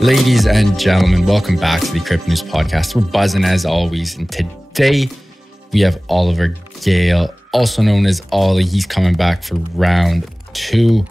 Ladies and gentlemen, welcome back to the Crypto News Podcast. We're buzzing as always, and today we have Oliver Gale, also known as Ollie. He's coming back for round two.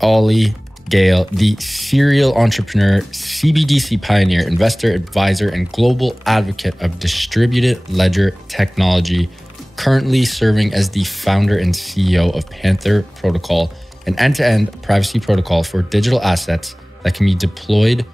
Ollie Gale, the serial entrepreneur, CBDC pioneer, investor, advisor, and global advocate of distributed ledger technology, currently serving as the founder and CEO of Panther Protocol, an end to end privacy protocol for digital assets that can be deployed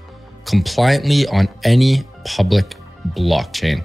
compliantly on any public blockchain.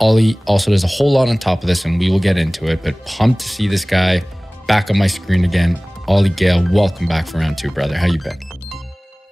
Ollie also does a whole lot on top of this, and we will get into it. But pumped to see this guy back on my screen again. Ollie Gale, welcome back for round two, brother. How you been?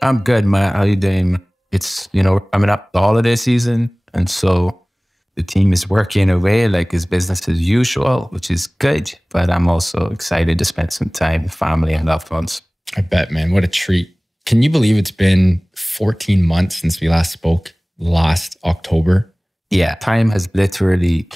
I'm good, man. How you doing? It's you know coming up the holiday season, and so the team is working away like it's business as usual, which is good. But I'm also excited to spend some time with family and loved ones. I bet, man. What a treat. Can you believe it's been 14 months since we last spoke last October? Yeah, time has literally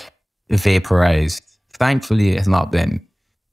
vaporized. Thankfully, it's not been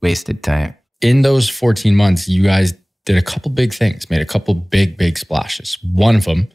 wasted time. In those 14 months, you guys did a couple big things, made a couple big, big splashes. One of them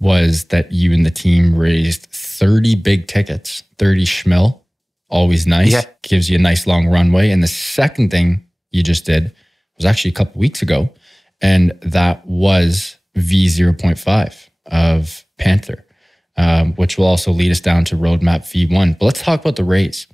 was that you and the team raised 30 big tickets, 30 schmil. Always nice. Yeah. Gives you a nice long runway. And the second thing you just did was actually a couple weeks ago and that was V0.5 of Panther, um, which will also lead us down to roadmap V1. But let's talk about the raise.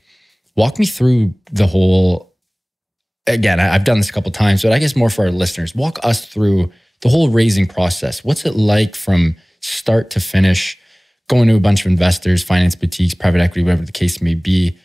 Walk me through the whole. Again, I've done this a couple times, but I guess more for our listeners. Walk us through the whole raising process. What's it like from start to finish, going to a bunch of investors, finance boutiques, private equity, whatever the case may be,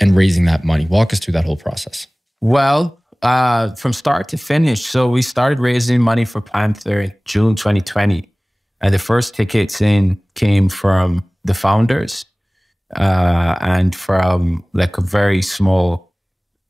and raising that money? Walk us through that whole process. Well, uh, from start to finish. So we started raising money for Panther in June 2020. And the first tickets in came from the founders uh, and from like a very small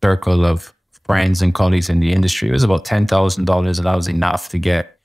circle of friends and colleagues in the industry. It was about $10,000 and that was enough to get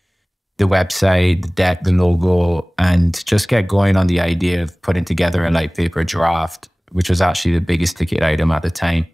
the website, the deck, the logo, and just get going on the idea of putting together a light paper draft, which was actually the biggest ticket item at the time.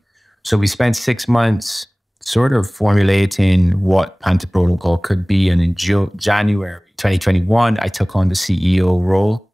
So we spent six months sort of formulating what Panther Protocol could be. And in January 2021, I took on the CEO role,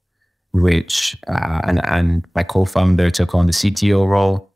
which, uh, and, and my co founder took on the CTO role.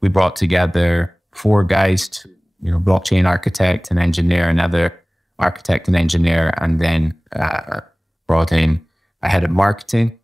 We brought together four guys to, you know, blockchain architect and engineer, another architect and engineer, and then uh, brought in a head of marketing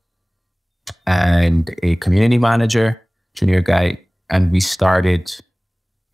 and a community manager, junior guy. And we started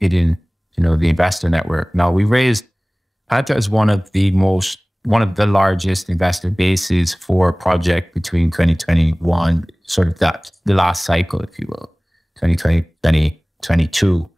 it in you know, the investor network. Now we raised Panther is one of the most one of the largest investor bases for project between 2021, sort of that the last cycle, if you will, 2020, 2022.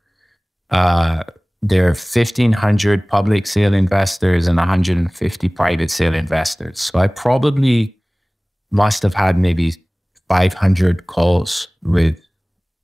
Uh, there are 1,500 public sale investors and 150 private sale investors. So I probably must have had maybe 500 calls with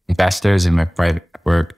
investors in my private network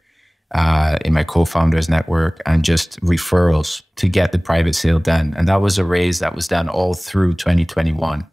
uh, in my co-founders network and just referrals to get the private sale done. And that was a raise that was done all through 2021.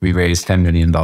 We raised $10 million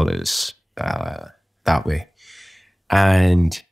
uh, that way. And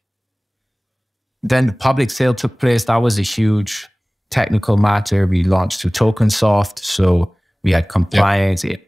then the public sale took place. That was a huge technical matter. We launched through TokenSoft. So we had compliance yep.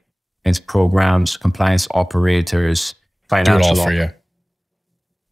programs, compliance operators, financial. Do it all for you.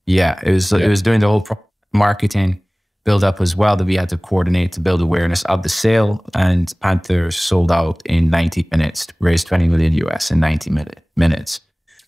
Yeah, it was, yep. it was doing the whole pro- marketing build up as well that we had to coordinate to build awareness of the sale. And Panther sold out in 90 minutes, raised 20 million US in 90 minute, minutes.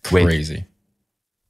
Crazy. With,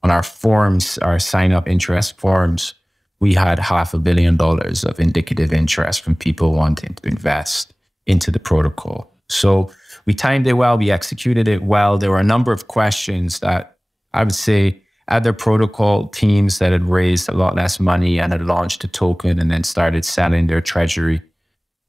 on our forms, our sign up interest forms, we had half a billion dollars of indicative interest from people wanting to invest into the protocol. So we timed it well, we executed it well. There were a number of questions that I would say other protocol teams that had raised a lot less money and had launched a token and then started selling their treasury,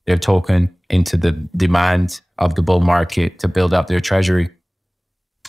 their token into the demand of the bull market to build up their treasury.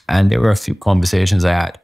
And there were a few conversations I had.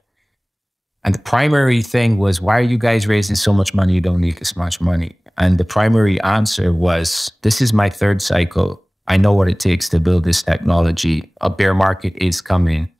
And the primary thing was, why are you guys raising so much money? You don't need this much money. And the primary answer was, this is my third cycle. I know what it takes to build this technology. A bear market is coming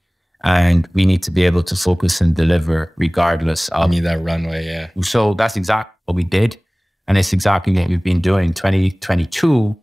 and we need to be able to focus and deliver regardless of need that runway yeah. So that's exactly what we did and it's exactly what we've been doing. 2022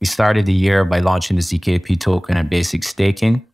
we started the year by launching the ZKP token and basic staking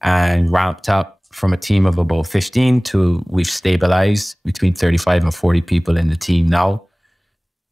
and ramped up from a team of about 15 to we've stabilized between 35 and 40 people in the team now.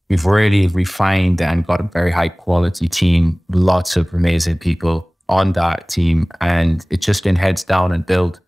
We've really refined and got a very high quality team, lots of amazing people on that team, and it's just been heads down and build.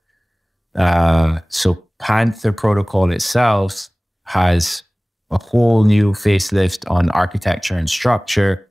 Uh, so Panther protocol itself has a whole new facelift on architecture and structure.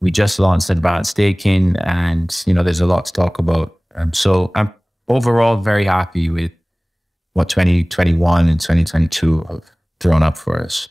We just launched advanced staking, and you know there's a lot to talk about. Um, so I'm overall very happy with what 2021 and 2022 have thrown up for us.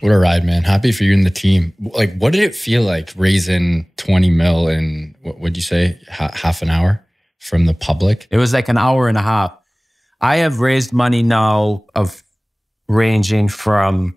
What a ride, man. Happy for you and the team. Like, what did it feel like raising 20 mil in, what would you say, half an hour from the public? It was like an hour and a half. I have raised money now of ranging from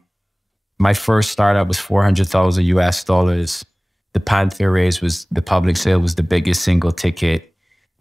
my first startup was 400,000 US dollars. The Panther raise was the public sale was the biggest single ticket.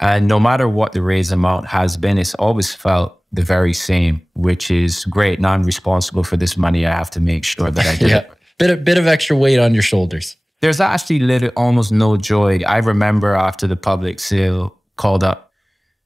And no matter what the raise amount has been, it's always felt the very same, which is great. Now I'm responsible for this money. I have to make sure that I get yeah. Bit of, bit of extra weight on your shoulders. There's actually little, almost no joy. I remember after the public sale called up,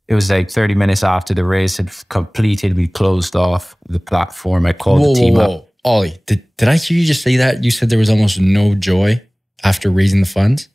it was like 30 minutes after the race had completed. We closed off the platform. I called whoa, the team whoa, whoa. up. Ollie, did, did I hear you just say that? You said there was almost no joy after raising the funds?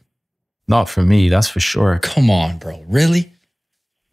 Not for me, that's for sure. Come on, bro. Really?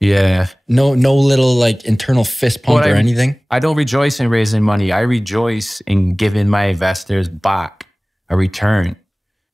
Yeah. No, no little like internal fist pump or I, anything. I don't rejoice in raising money. I rejoice in giving my investors back a return,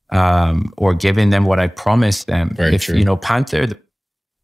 um, or giving them what I promised them. Very if, true. You know, Panther, the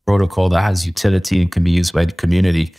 protocol that has utility and can be used by the community.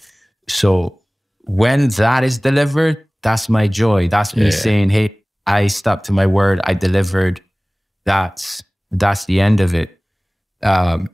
So when that is delivered, that's my joy. That's me yeah. saying, "Hey, I stuck to my word. I delivered." That's that's the end of it. Um,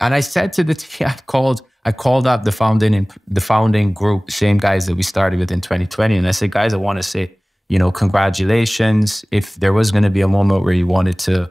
and I said to the team, I called, I called up the founding the founding group, same guys that we started with in 2020, and I said, guys, I want to say, you know, congratulations. If there was going to be a moment where you wanted to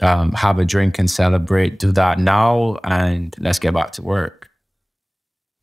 um, have a drink and celebrate, do that now, and let's get back to work.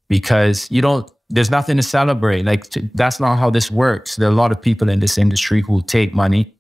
Because you don't, there's nothing to celebrate. Like that's not how this works. There are a lot of people in this industry who take money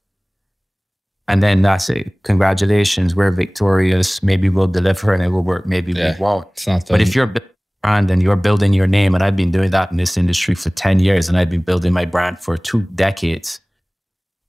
and then that's it. Congratulations, we're victorious. Maybe we'll deliver and it will work. Maybe yeah, we won't. But if you're brand and you're building your name, and I've been doing that in this industry for 10 years and I've been building my brand for two decades,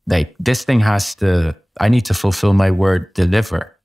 like this thing has to, I need to fulfill my word, deliver.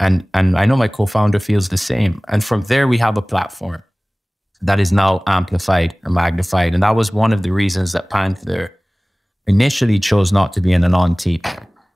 And, and I know my co-founder feels the same. And from there, we have a platform that is now amplified and magnified. And that was one of the reasons that Panther initially chose not to be in an on team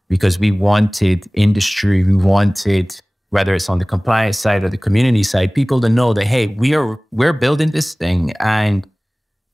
because we wanted industry, we wanted whether it's on the compliance side or the community side, people to know that hey, we are we're building this thing and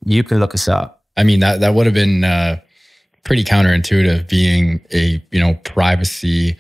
you can look us up. I mean that that would have been uh, pretty counterintuitive being a you know privacy,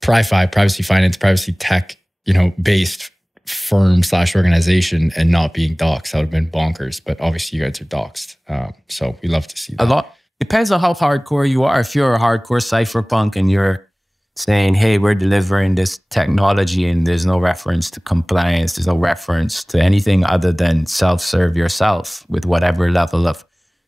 pri-fi, privacy finance, privacy tech, you know based firm slash organization and not being doxxed. That would have been bonkers. But obviously you guys are doxxed, um, so we love to see that. A lot Depends on how hardcore you are. If you're a hardcore cypherpunk and you're saying, hey, we're delivering this technology and there's no reference to compliance, there's no reference to anything other than self serve yourself with whatever level of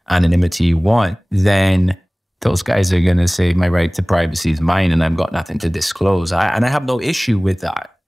anonymity you want, then those guys are going to say, my right to privacy is mine and I've got nothing to disclose. I, and I have no issue with that.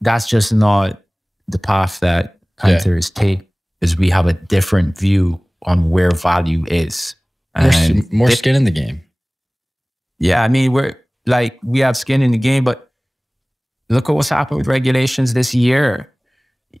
That's just not the path that Panther yeah. is taking, is we have a different view on where value is. More, more skin in the game. Yeah, I mean, we're like we have skin in the game, but look at what's happened with regulations this year.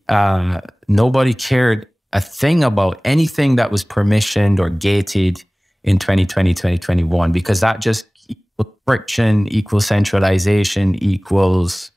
Uh, nobody cared a thing about anything that was permissioned or gated in 2020, 2021, because that just equals friction equals centralization equals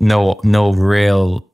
no no real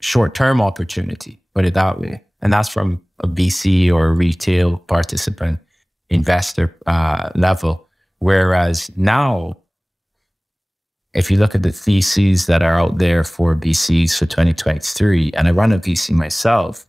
short term opportunity. Put it that way, and that's from a VC or retail participant investor uh, level. Whereas now, if you look at the theses that are out there for VCs for 2023, and I run a VC myself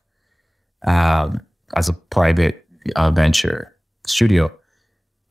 um, as a private uh, venture studio,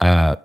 uh,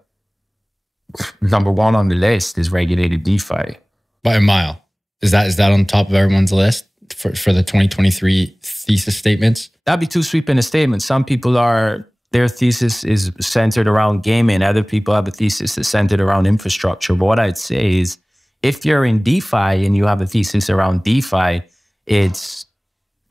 number one on the list is regulated DeFi. By a mile. Is that is that on top of everyone's list? For, for the 2023 thesis statements? That'd be too sweeping a statement. Some people are their thesis is centered around gaming. Other people have a thesis that's centered around infrastructure. But what I'd say is if you're in DeFi and you have a thesis around DeFi, it's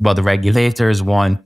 well, the regulators want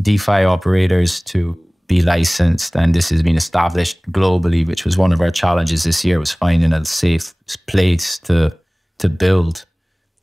DeFi operators to be licensed, and this has been established globally, which was one of our challenges this year was finding a safe place to to build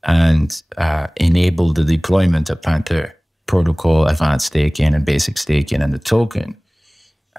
and uh, enable the deployment of Panther protocol, advanced staking, and basic staking, and the token.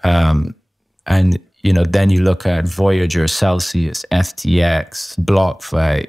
Um, and you know, then you look at Voyager, Celsius, FTX, BlockFi.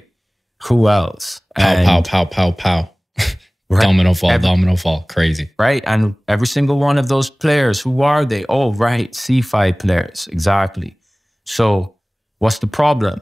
Who else? Pow, and, pow, pow, pow, pow. Right. Domino fall, every, domino fall, crazy. Right. And every single one of those players, who are they? Oh, right, CeFi players. Exactly. So what's the problem?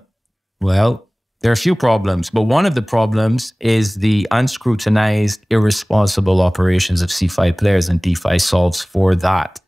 Well, there are a few problems, but one of the problems is the unscrutinized, irresponsible operations of CeFi players, and DeFi solves for that.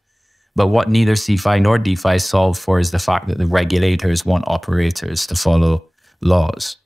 But what neither CeFi nor DeFi solve for is the fact that the regulators want operators to follow laws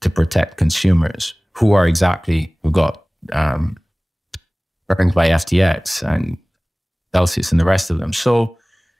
to protect consumers who are exactly who got um, burned by FTX and Celsius and the rest of them. So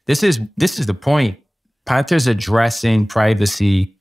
this is this is the point. Panther's addressing privacy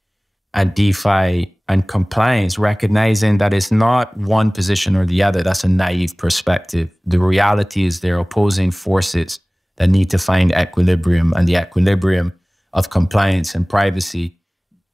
and DeFi and compliance, recognizing that it's not one position or the other. That's a naive perspective. The reality is they're opposing forces that need to find equilibrium, and the equilibrium of compliance and privacy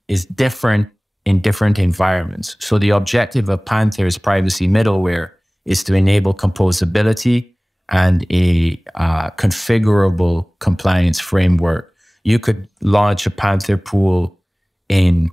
is different in different environments. So the objective of Panther's privacy middleware is to enable composability and a uh, configurable compliance framework. You could launch a Panther pool in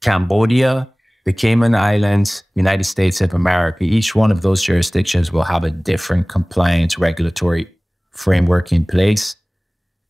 Cambodia, the Cayman Islands, United States of America. Each one of those jurisdictions will have a different compliance regulatory framework in place.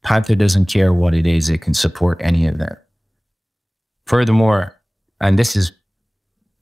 Panther doesn't care what it is, it can support any of them. Furthermore, and this is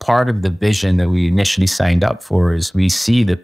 part of the vision that we initially signed up for is we see the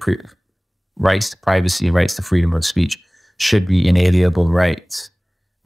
rights to privacy, rights to freedom of speech should be inalienable rights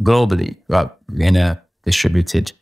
globally uh, in a distributed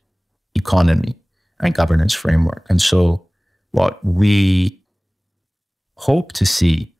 economy and governance framework. And so what we hope to see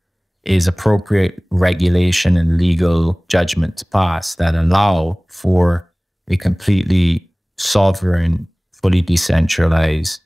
is appropriate regulation and legal judgments passed that allow for a completely sovereign fully decentralized,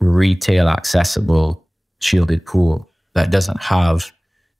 retail accessible shielded pool that doesn't have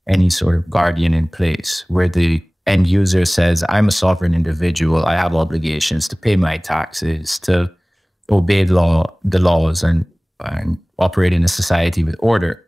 any sort of guardian in place where the end user says, I'm a sovereign individual. I have obligations to pay my taxes, to obey the law, the laws and, and operate in a society with order.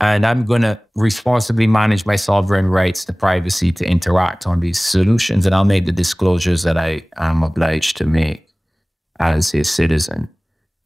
And I'm going to responsibly manage my sovereign rights to privacy to interact on these solutions. And I'll make the disclosures that I am obliged to make as a citizen.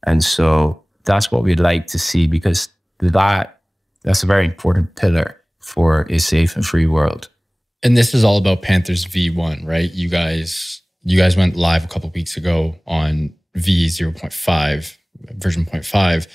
And so that's what we'd like to see because that that's a very important pillar for a safe and free world. And this is all about Panthers V1, right? You guys you guys went live a couple weeks ago on V 0.5, version 0.5.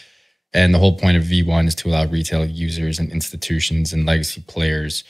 And the whole point of V1 is to allow retail users and institutions and legacy players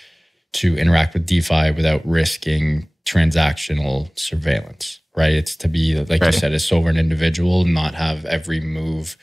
to interact with DeFi without risking transactional surveillance right? It's to be, like right. you said, a sovereign individual, not have every move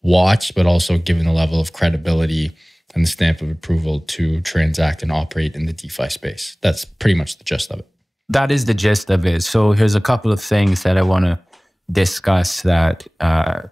watched, but also given the level of credibility and the stamp of approval to transact and operate in the DeFi space. That's pretty much the gist of it. That is the gist of it. So here's a couple of things that I want to discuss that uh,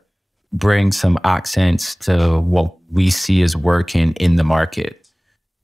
bring some accents to what we see as working in the market.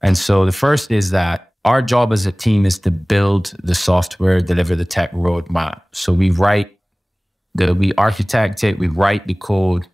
And so the first is that our job as a team is to build the software, deliver the tech roadmap. So we write the, we architect it, we write the code,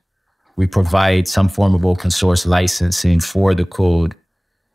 we provide some form of open source licensing for the code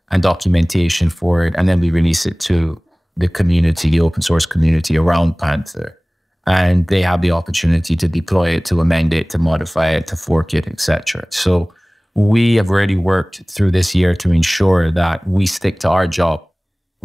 and documentation for it, and then we release it to the community, the open source community around Panther. And they have the opportunity to deploy it, to amend it, to modify it, to fork it, etc. So we have already worked through this year to ensure that we stick to our job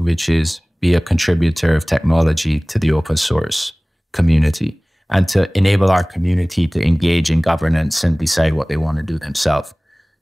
which is be a contributor of technology to the open source community and to enable our community to engage in governance and decide what they want to do themselves.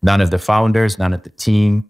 None of the founders, none of the team,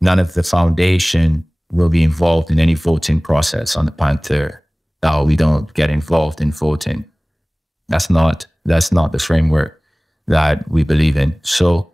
none of the foundation will be involved in any voting process on the Panther. No, we don't get involved in voting. That's not that's not the framework that we believe in. So,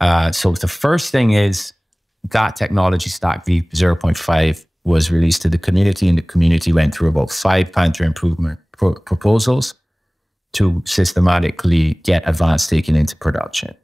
uh, so the first thing is that technology stack v 0.5 was released to the community, and the community went through about five Panther improvement pro- proposals to systematically get advanced staking into production.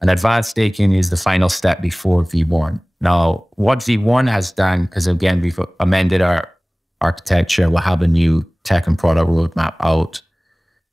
And advanced staking is the final step before V1. Now, what V1 has done, because again, we've amended our architecture, we'll have a new tech and product roadmap out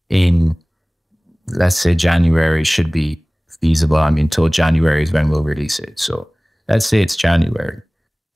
in, let's say, January should be feasible. I mean, until January is when we'll release it. So let's say it's January.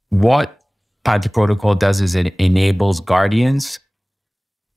What Panther Protocol does is it enables guardians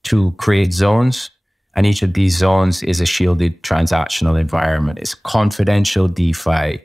to create zones. And each of these zones is a shielded transactional environment. It's confidential DeFi.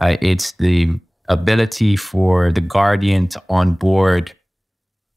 Uh, it's the ability for the guardian to onboard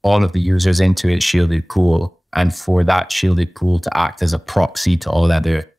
all of the users into its shielded pool and for that shielded pool to act as a proxy to all other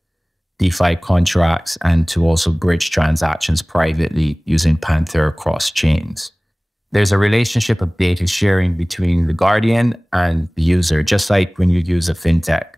DeFi contracts and to also bridge transactions privately using Panther across chains there's a relationship of data sharing between the guardian and the user, just like when you use a fintech.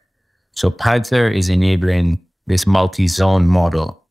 So Panther is enabling this multi-zone model.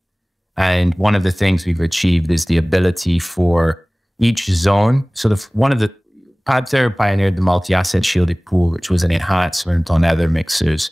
And one of the things we've achieved is the ability for each zone. So the, one of the Panther pioneered the multi-asset shielded pool, which was an enhancement on other mixers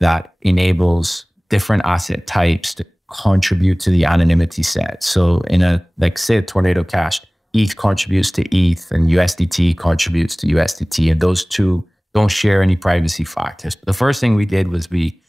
that enables different asset types to contribute to the anonymity set. So in a like say Tornado Cash, ETH contributes to ETH and USDT contributes to USDT. And those two don't share any privacy factors. But the first thing we did was we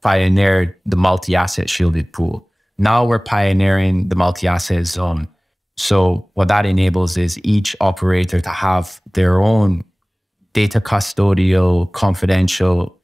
pioneered the multi asset shielded pool. Now we're pioneering the multi asset zone. So, what that enables is each operator to have their own data custodial, confidential,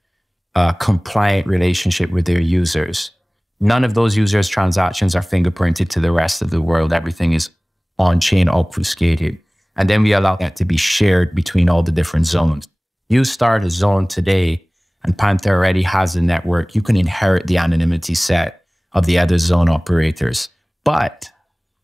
uh, compliant relationship with their users. None of those users' transactions are fingerprinted to the rest of the world. Everything is on chain obfuscated. And then we allow that to be shared between all the different zones. You start a zone today and Panther already has a network. You can inherit the anonymity set of the other zone operators, but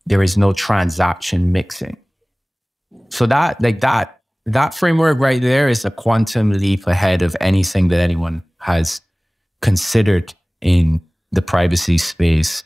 there is no transaction mixing. So that, like that, that framework right there is a quantum leap ahead of anything that anyone has considered in the privacy space,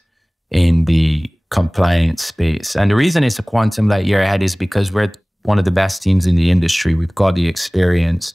in the compliance space. And the reason it's a quantum light year ahead is because we're one of the best teams in the industry. We've got the experience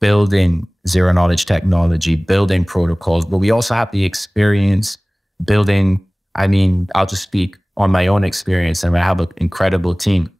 building zero knowledge technology, building protocols, but we also have the experience building. I mean, I'll just speak on my own experience, and I have an incredible team.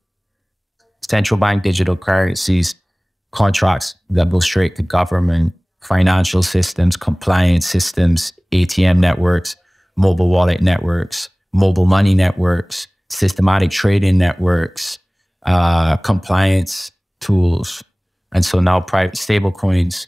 Central bank digital currencies, contracts that go straight to government, financial systems, compliance systems, ATM networks, mobile wallet networks, mobile money networks, systematic trading networks, uh, compliance tools. And so now private stable coins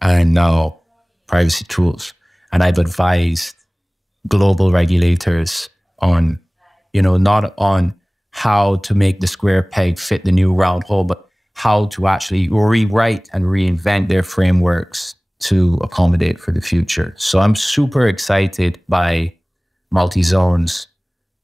and now privacy tools. And I've advised global regulators on, you know, not on how to make the square peg fit the new round hole, but how to actually rewrite and reinvent their frameworks to accommodate for the future. So I'm super excited by multi zones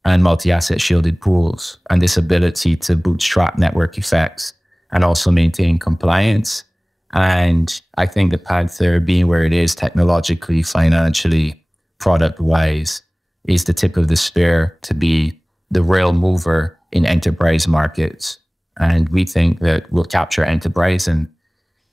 and multi asset shielded pools and this ability to bootstrap network effects and also maintain compliance. And I think the Panther being where it is technologically, financially, product wise, is the tip of the spear to be the real mover in enterprise markets. And we think that we'll capture enterprise and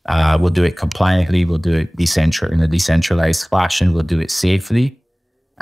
uh, we'll do it compliantly, we'll do it decentral in a decentralized fashion, we'll do it safely.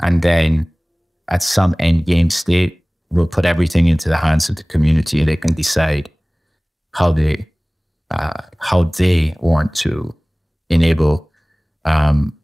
And then at some end game state, we'll put everything into the hands of the community and they can decide how they uh, how they want to enable um,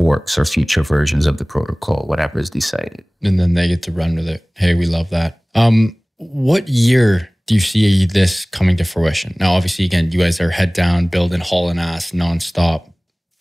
forks or future versions of the protocol, whatever is decided. And then they get to run with it. Hey, we love that. Um, what year do you see this coming to fruition? Now, obviously, again, you guys are head down, building, hauling ass nonstop.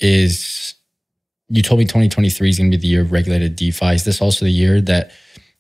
Is you told me 2023 is going to be the year of regulated DeFi. Is this also the year that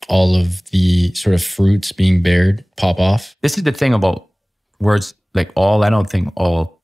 all of the sort of fruits being bared pop off? This is the thing about words like all. I don't think all.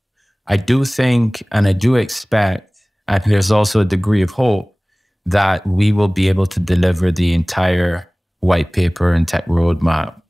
I do think and I do expect, and there's also a degree of hope that we will be able to deliver the entire white paper and tech roadmap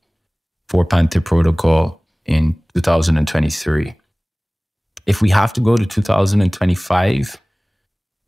for Panther Protocol in 2023. If we have to go to 2025,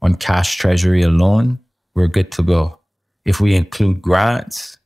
on cash treasury alone, we're good to go. If we include grants,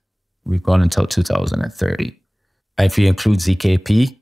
we've gone until 2030. If we include ZKP,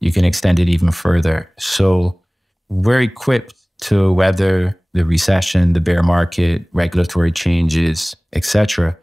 you can extend it even further. So we're equipped to weather the recession, the bear market, regulatory changes, etc.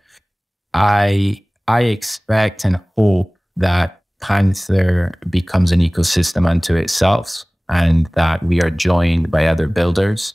I I expect and hope that Panther becomes an ecosystem unto itself and that we are joined by other builders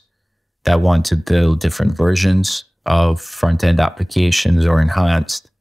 that want to build different versions of front end applications or enhanced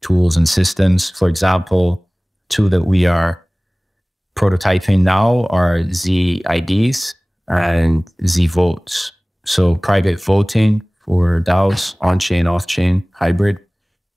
tools and systems. For example, two that we are prototyping now are ZIDs and Z votes. So private voting for DAOs, on chain, off chain, hybrid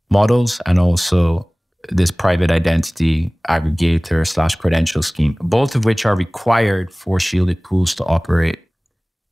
models, and also this private identity aggregator slash credential scheme, both of which are required for shielded pools to operate.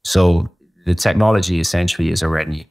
So the technology essentially is already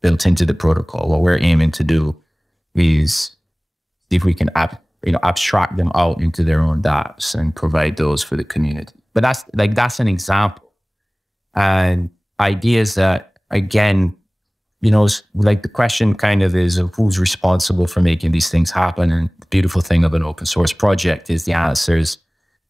built into the protocol. What we're aiming to do is see if we can ab- you know abstract them out into their own dApps and provide those for the community. But that's like that's an example. And ideas that again, you know, like the question kind of is of who's responsible for making these things happen. And the beautiful thing of an open source project is the answer is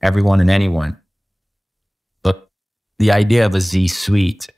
everyone and anyone. But the idea of a Z suite,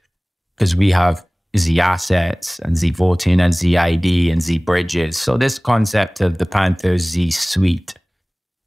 because we have Z assets and Z voting and Z ID and Z bridges. So this concept of the Panther Z suite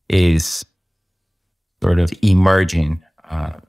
is sort of emerging uh,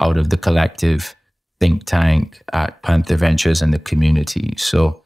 out of the collective think tank at Panther Ventures and the community. So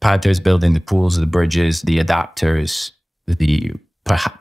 Panther's building the pools, the bridges, the adapters, the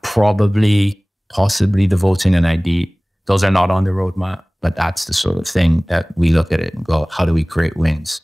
probably, possibly the voting and ID. Those are not on the roadmap. But that's the sort of thing that we look at it and go, how do we create wins?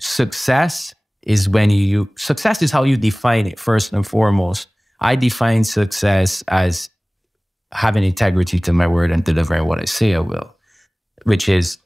Success is when you, success is how you define it first and foremost. I define success as having integrity to my word and delivering what I say I will, which is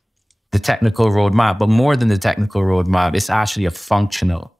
the technical roadmap. But more than the technical roadmap, it's actually a functional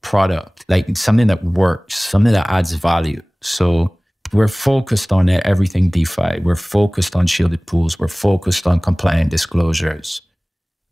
product, like something that works, something that adds value. So we're focused on everything DeFi. We're focused on shielded pools. We're focused on compliant disclosures.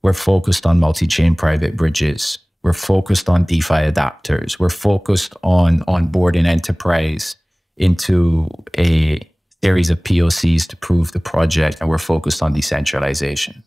We're focused on multi-chain private bridges. We're focused on DeFi adapters. We're focused on onboarding enterprise into a series of POCs to prove the project, and we're focused on decentralization.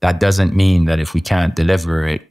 That doesn't mean that if we can't deliver it,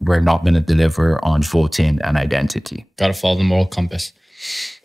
we're not going to deliver on voting and identity. Got to follow the moral compass.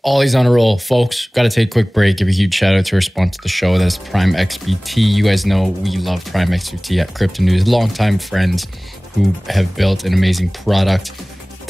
Ollie's on a roll, folks. Got to take a quick break. Give a huge shout out to our sponsor the show. That's Prime XBT. You guys know we love Prime XBT at Crypto News. Longtime friends who have built an amazing product.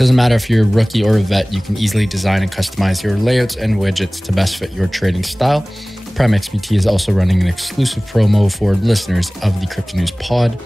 Doesn't matter if you're a rookie or a vet, you can easily design and customize your layouts and widgets to best fit your trading style. Prime XBT is also running an exclusive promo for listeners of the Crypto News pod.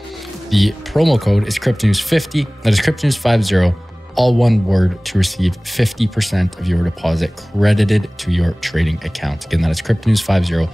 The promo code is Crypto News 50. That is Crypto News 50 all one word to receive 50% of your deposit credited to your trading account. Again, that is Crypto News 50,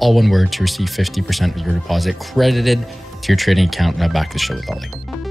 all one word to receive 50% of your deposit credited to your trading account. Now back to the show with Ollie.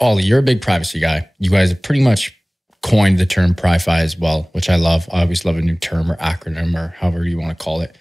Ollie, you're a big privacy guy. You guys have pretty much coined the term PriFi as well, which I love. I always love a new term or acronym or however you want to call it.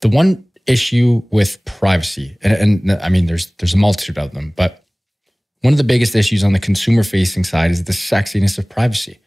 The one issue with privacy, and, and I mean, there's there's a multitude of them, but one of the biggest issues on the consumer facing side is the sexiness of privacy.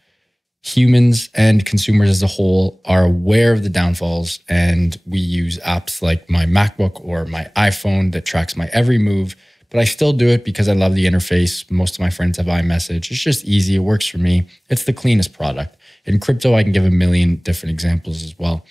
Humans and consumers as a whole are aware of the downfalls, and we use apps like my MacBook or my iPhone that tracks my every move. But I still do it because I love the interface. Most of my friends have iMessage. It's just easy. It works for me. It's the cleanest product. In crypto, I can give a million different examples as well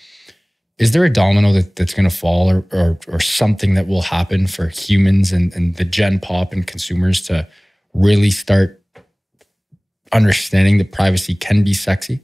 is there a domino that, that's going to fall or, or, or something that will happen for humans and, and the gen pop and consumers to really start understanding that privacy can be sexy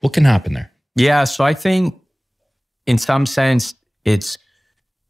what can happen there yeah so i think in some sense it's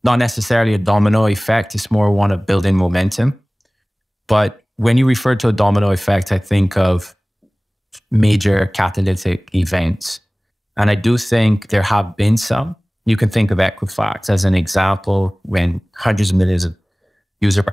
not necessarily a domino effect it's more one of building momentum but when you refer to a domino effect i think of major catalytic events and I do think there have been some. You can think of Equifax as an example when hundreds of millions of users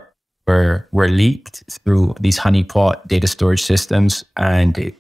were, were leaked through these honeypot data storage systems and it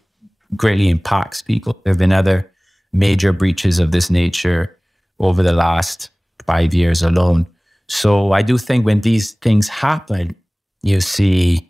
greatly impacts people. There have been other major breaches of this nature over the last five years alone. So I do think when these things happen, you see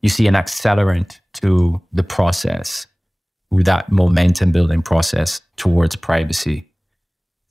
you see an accelerant to the process with that momentum building process towards privacy.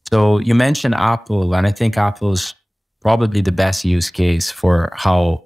So you mentioned Apple, and I think Apple's probably the best use case for how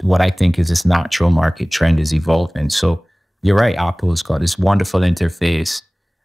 what I think is this natural market trend is evolving. So you're right, Apple's got this wonderful interface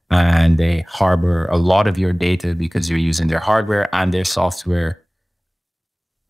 and they harbor a lot of your data because you're using their hardware and their software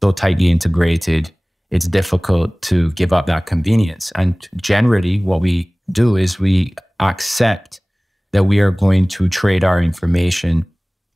so tightly integrated. It's difficult to give up that convenience. And generally, what we do is we accept that we are going to trade our information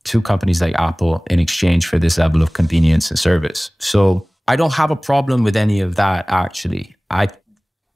to companies like Apple in exchange for this level of convenience and service. So I don't have a problem with any of that actually. I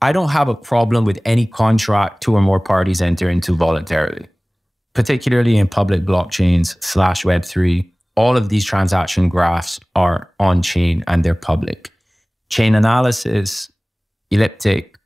I don't have a problem with any contract two or more parties enter into voluntarily, particularly in public blockchains slash Web3. All of these transaction graphs are on chain and they're public. Chainalysis, Elliptic,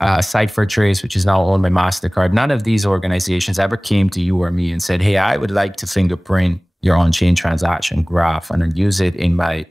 uh, CipherTrace, which is now owned by MasterCard, none of these organizations ever came to you or me and said, Hey, I would like to fingerprint your on chain transaction graph and then use it in my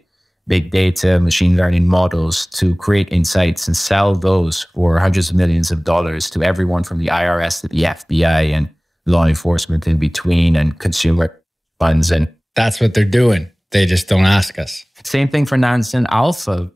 big data, machine learning models to create insights and sell those for hundreds of millions of dollars to everyone from the IRS to the FBI and law enforcement in between and consumer funds. And that's what they're doing. They just don't ask us. Same thing for Nansen Alpha,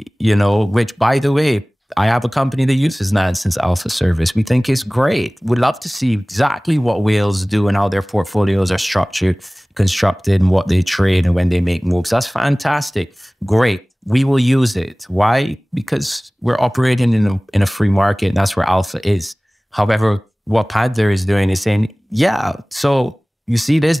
you know, which by the way, I have a company that uses Nansen's Alpha service. We think it's great. We'd love to see exactly what whales do and how their portfolios are structured, constructed, and what they trade and when they make moves. That's fantastic. Great. We will use it. Why? Because we're operating in a, in a free market and that's where Alpha is. However, what Panther is doing is saying, yeah, so you see this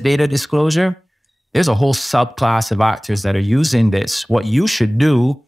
data disclosure? There's a whole subclass of actors that are using this. What you should do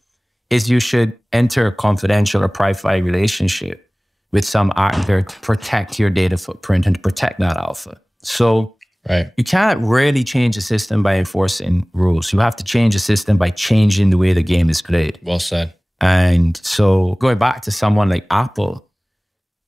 is you should enter a confidential or private relationship with some actor to protect your data footprint and to protect that alpha. So right. you can't really change a system by enforcing rules. You have to change a system by changing the way the game is played. Well said. And so going back to someone like Apple,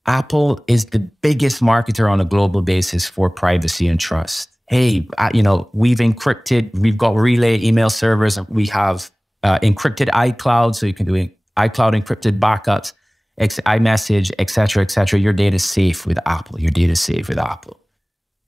Apple is the biggest marketer on a global basis for privacy and trust. Hey, you know, we've encrypted, we've got relay email servers, we have uh, encrypted iCloud, so you can do iCloud encrypted backups, iMessage, etc., etc. Your data is safe with Apple. Your data is safe with Apple.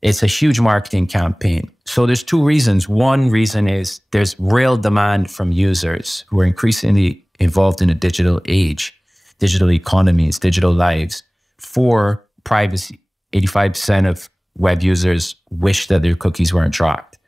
It's a huge marketing campaign. So there's two reasons. One reason is there's real demand from users who are increasingly involved in a digital age, digital economies, digital lives for privacy. 85% of web users wish that their cookies weren't tracked.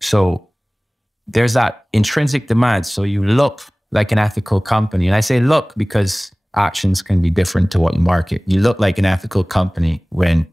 So there's that intrinsic demand. So you look like an ethical company. And I say look because actions can be different to what you market. You look like an ethical company when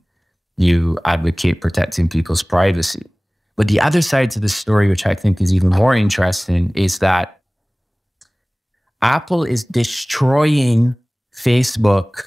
you advocate protecting people's privacy. But the other side to the story, which I think is even more interesting, is that Apple is destroying Facebook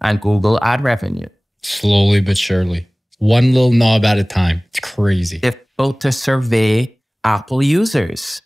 and Google ad revenue. Slowly but surely. One little knob at a time. It's crazy. If both to survey Apple users.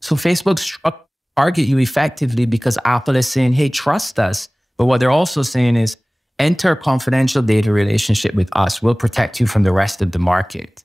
So Facebook struck target you effectively because Apple is saying, hey, trust us. But what they're also saying is enter a confidential data relationship with us. We'll protect you from the rest of the market.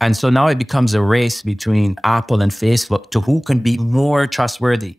And so now it becomes a race between Apple and Facebook to who can be more trustworthy,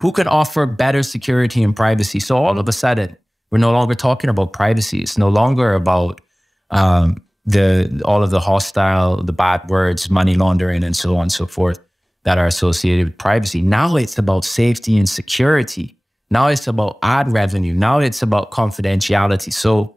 who can offer better security and privacy. So all of a sudden, we're no longer talking about privacy. It's no longer about um, the all of the hostile, the bad words, money laundering, and so on and so forth that are associated with privacy. Now it's about safety and security. Now it's about ad revenue. Now it's about confidentiality. So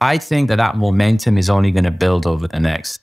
I think that that momentum is only going to build over the next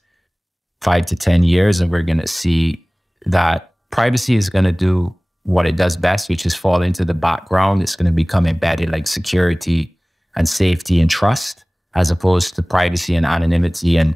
five to 10 years. And we're going to see that privacy is going to do what it does best, which is fall into the background. It's going to become embedded like security and safety and trust as opposed to privacy and anonymity and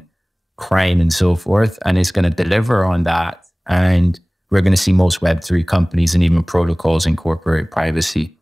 crime and so forth. And it's going to deliver on that. And we're going to see most Web3 companies and even protocols incorporate privacy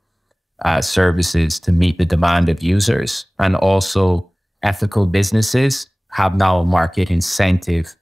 uh, services to meet the demand of users. And also, ethical businesses have now a market incentive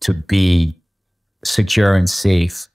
to be secure and safe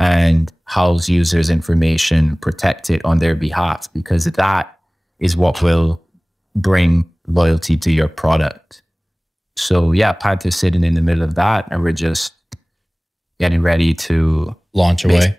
and house users' information, protect it on their behalf, because that is what will bring loyalty to your product. So yeah, Panther's sitting in the middle of that, and we're just getting ready to launch away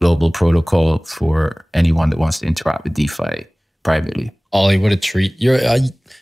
global protocol for anyone that wants to interact with DeFi privately. Ollie, what a treat! You're uh,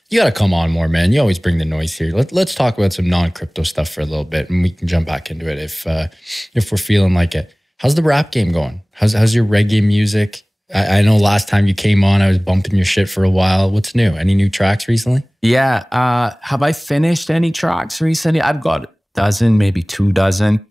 you got to come on more, man. You always bring the noise here. Let, let's talk about some non crypto stuff for a little bit, and we can jump back into it if uh, if we're feeling like it. How's the rap game going? How's how's your reggae music? I, I know last time you came on, I was bumping your shit for a while. What's new? Any new tracks recently? Yeah. Uh, have I finished any tracks recently? I've got a dozen, maybe two dozen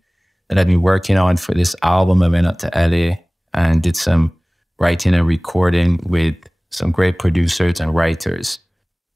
that I've been working on for this album. I went up to LA and did some writing and recording with some great producers and writers,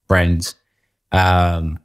friends. Um,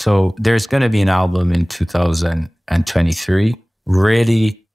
so there's going to be an album in 2023. Really,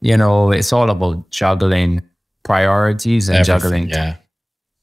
you know, it's all about juggling priorities and Everything, juggling. Yeah.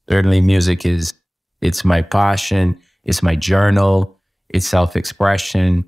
Certainly, music is it's my passion. It's my journal. It's self-expression.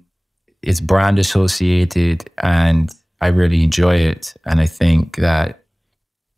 It's brand associated, and I really enjoy it. And I think that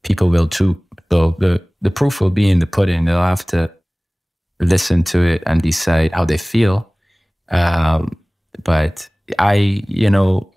people will too. So the the proof will be in the pudding. They'll have to listen to it and decide how they feel. Um, but I, you know,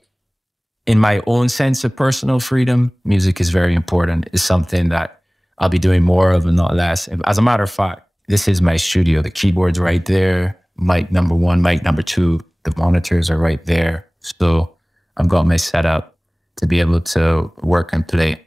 in my own sense of personal freedom, music is very important. It's something that I'll be doing more of and not less. As a matter of fact, this is my studio. The keyboard's right there. Mic number one, mic number two. The monitors are right there. So I've got my setup to be able to work and play.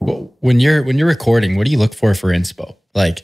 Well, when you're when you're recording, what do you look for for inspo? Like,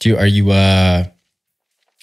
do you are you uh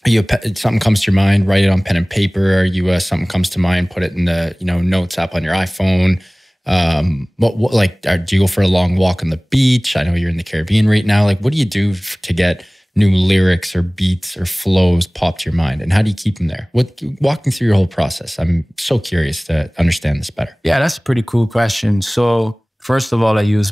you something comes to your mind, write it on pen and paper? Are you uh, something comes to mind, put it in the you know notes app on your iPhone? Um, what, what like are, do you go for a long walk on the beach? I know you're in the Caribbean right now. Like, what do you do to get new lyrics or beats or flows pop to your mind, and how do you keep them there? What walk me through your whole process? I'm so curious to understand this better. Yeah, that's a pretty cool question. So, first of all, I use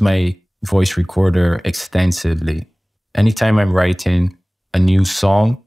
my voice recorder extensively. Anytime I'm writing a new song,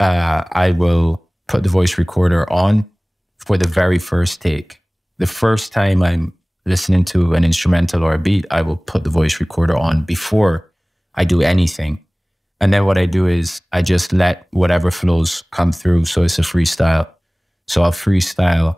uh, I will put the voice recorder on for the very first take. The first time I'm listening to an instrumental or a beat, I will put the voice recorder on before I do anything. And then what I do is I just let whatever flows come through. So it's a freestyle. So I'll freestyle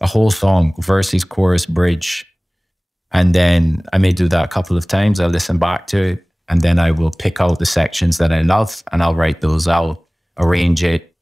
a whole song, verses, chorus, bridge. And then I may do that a couple of times. I'll listen back to it. And then I will pick out the sections that I love and I'll write those out, arrange it.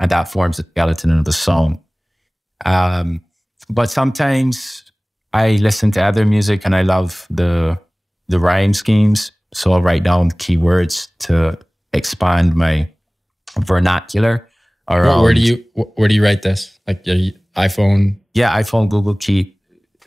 And that forms the skeleton of the song. Um, but sometimes I listen to other music and I love the the rhyme schemes. So I'll write down keywords to expand my vernacular. Where, where do you where do you write this? Like are you, iPhone? Yeah, iPhone, Google Keep.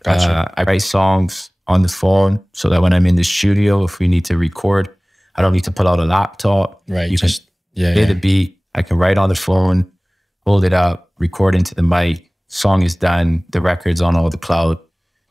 Gotcha. Uh, I write songs on the phone so that when I'm in the studio, if we need to record, I don't need to pull out a laptop. Right. You just yeah. play yeah. the beat. I can write on the phone, hold it up, record into the mic. Song is done. The record's on all the cloud,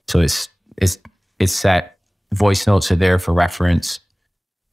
so it's it's it's set. Voice notes are there for reference.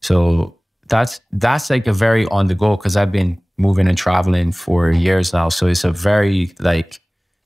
So that's that's like a very on the go because I've been moving and traveling for years now. So it's a very like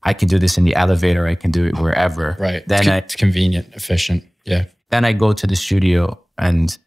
I can do this in the elevator. I can do it wherever. Right. Then it's, I it's convenient, efficient. Yeah. then I go to the studio and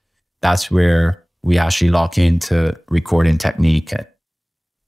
that's where we actually lock into recording technique and,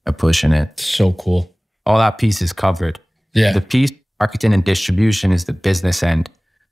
and pushing it. So cool. All that piece is covered. Yeah. The piece marketing and distribution is the business end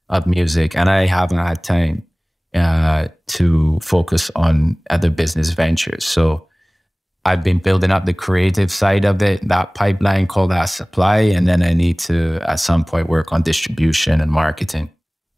of music, and I haven't had time uh, to focus on other business ventures. So I've been building up the creative side of it, that pipeline, called that supply, and then I need to at some point work on distribution and marketing,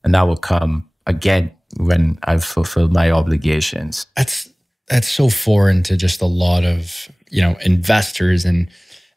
and that will come again when I've fulfilled my obligations. that's that's so foreign to just a lot of you know investors and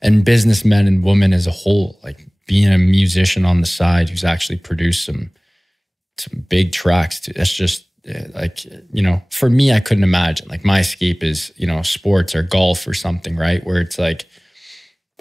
and businessmen and women as a whole like being a musician on the side who's actually produced some some big tracks. That's just uh, like you know for me i couldn't imagine. Like my escape is you know sports or golf or something right? Where it's like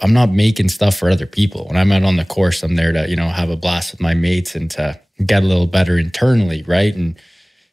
i'm not making stuff for other people when i'm out on the course i'm there to you know have a blast with my mates and to get a little better internally right and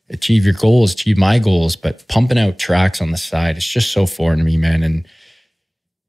achieve your goals, achieve my goals, but pumping out tracks on the side, it's just so foreign to me, man. And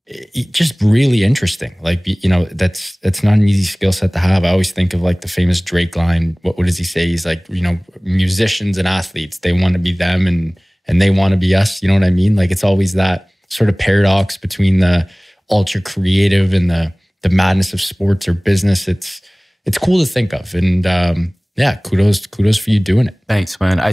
it, just really interesting. Like, you know, that's, that's not an easy skill set to have. I always think of like the famous Drake line. What, what does he say? He's like, you know, musicians and athletes, they want to be them and, and they want to be us. You know what I mean? Like it's always that sort of paradox between the ultra creative and the, the madness of sports or business. It's, it's cool to think of. And, um, yeah, kudos, kudos for you doing it. Thanks, man. I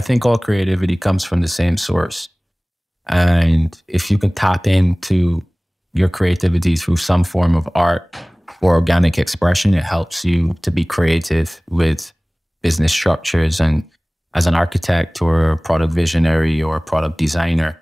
think all creativity comes from the same source. And if you can tap into your creativity through some form of art or organic expression, it helps you to be creative with business structures. And as an architect or a product visionary or a product designer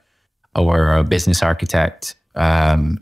or a business architect um,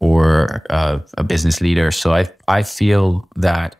or a, a business leader. So I, I feel that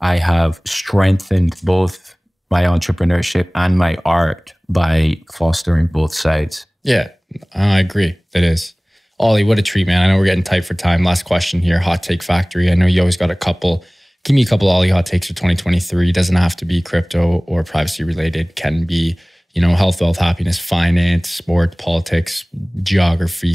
I have strengthened both my entrepreneurship and my art by fostering both sides. Yeah, I agree. That is. Ollie, what a treat, man. I know we're getting tight for time. Last question here Hot Take Factory. I know you always got a couple. Give me a couple Ollie hot takes for 2023. Doesn't have to be crypto or privacy related, can be, you know, health, wealth, happiness, finance, sport, politics, geography,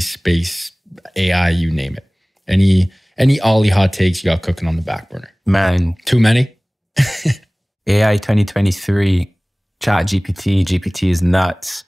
space, AI, you name it. Any any Ollie hot takes you got cooking on the back burner? Man, Too many? AI 2023, Chat GPT, GPT is nuts.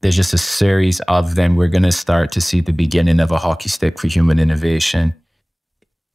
There's just a series of them. We're going to start to see the beginning of a hockey stick for human innovation.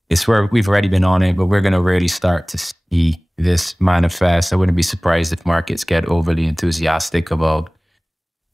It's where we've already been on it, but we're going to really start to see this manifest. I wouldn't be surprised if markets get overly enthusiastic about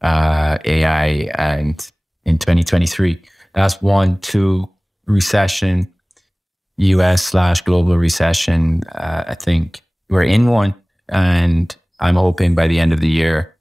uh, AI and in 2023. That's one, two, recession, US slash global recession. Uh, I think we're in one, and I'm hoping by the end of the year,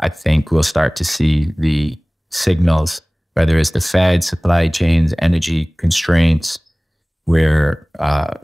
I think we'll start to see the signals, whether it's the Fed, supply chains, energy constraints, where uh,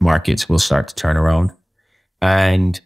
markets will start to turn around. And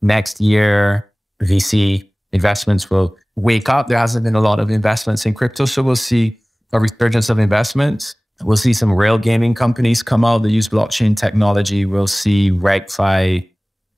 next year, VC investments will wake up. There hasn't been a lot of investments in crypto, so we'll see a resurgence of investments. We'll see some rail gaming companies come out that use blockchain technology. We'll see RegFi,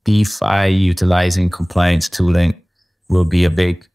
DeFi utilizing compliance tooling will be a big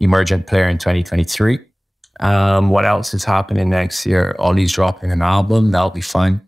emergent player in 2023. Um, what else is happening next year? Ollie's dropping an album. That'll be fun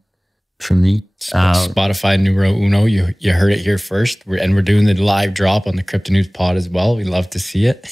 for me. Um, Spotify numero uno. You you heard it here first, we're, and we're doing the live drop on the Crypto News Pod as well. We love to see it.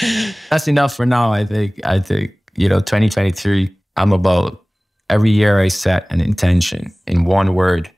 that's enough for now. I think. I think you know, 2023. I'm about every year I set an intention in one word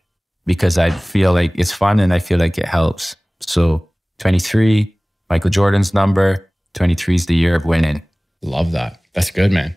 because I feel like it's fun and I feel like it helps. So 23, Michael Jordan's number. 23 is the year of winning. Love that. That's good, man.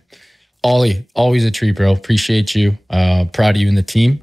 Ollie, always a treat, bro. Appreciate you. Uh, proud of you and the team.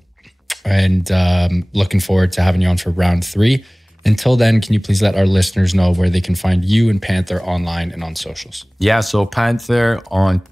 And um, looking forward to having you on for round three. Until then, can you please let our listeners know where they can find you and Panther online and on socials? Yeah, so Panther on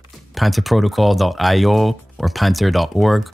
pantherprotocol.io or panther.org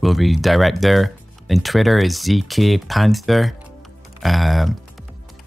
We'll be direct there. And Twitter is zkpanther. Um,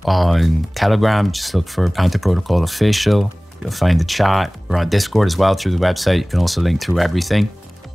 on Telegram, just look for Panther Protocol Official. You'll find the chat. We're on Discord as well through the website. You can also link through everything.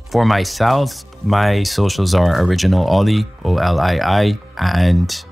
For myself, my socials are original Ollie, O L I I. And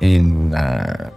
in uh,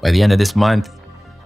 by the end of this month,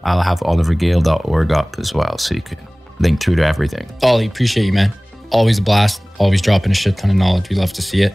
I'll have olivergale.org up as well. So you can link through to everything. Ollie, appreciate you, man. Always a blast. Always dropping a shit ton of knowledge. We love to see it.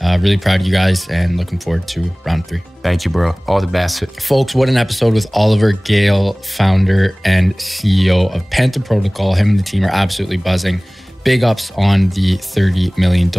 Uh, really proud of you guys and looking forward to round three. Thank you, bro. All the best. Folks, what an episode with Oliver Gale, founder and CEO of Panther Protocol. Him and the team are absolutely buzzing. Big ups on the $30 million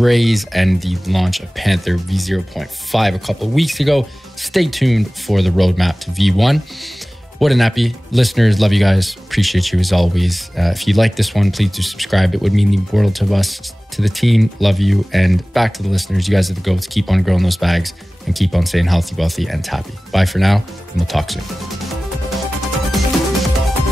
raise and the launch of Panther V0.5 a couple of weeks ago. Stay tuned for the roadmap to V1. What a nappy. Listeners, love you guys. Appreciate you as always. Uh, if you like this one, please do subscribe. It would mean the world to us. To the team, love you. And back to the listeners, you guys are the goats. Keep on growing those bags and keep on staying healthy, wealthy, and happy. Bye for now, and we'll talk soon.